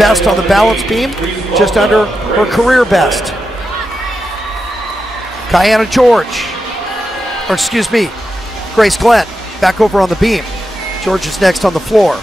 best on the balance beam, just under her career best. Kiana George, or excuse me, Grace Glenn, back over on the beam. George is next on the floor.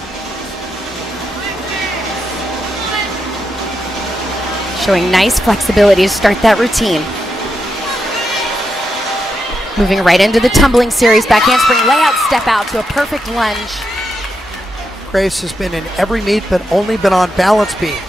Showing nice flexibility to start that routine. Moving right into the tumbling series, back handspring layout, step out to a perfect lunge. Grace has been in every meet, but only been on balance beam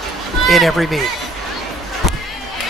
in every meet.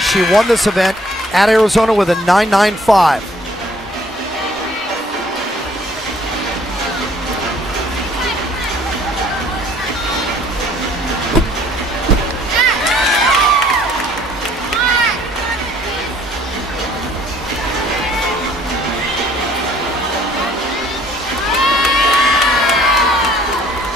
She won this event at Arizona with a 995.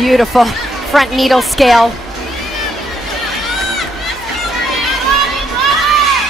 Beautiful front needle scale.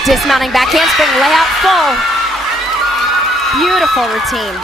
Dismounting back handspring, layout full. Beautiful routine.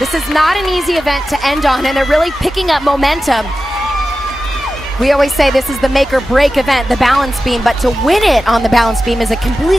This is not an easy event to end on, and they're really picking up momentum. We always say this is the make or break event, the balance beam, but to win it on the balance beam is a complete